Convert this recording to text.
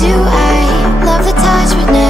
do I love the touch with now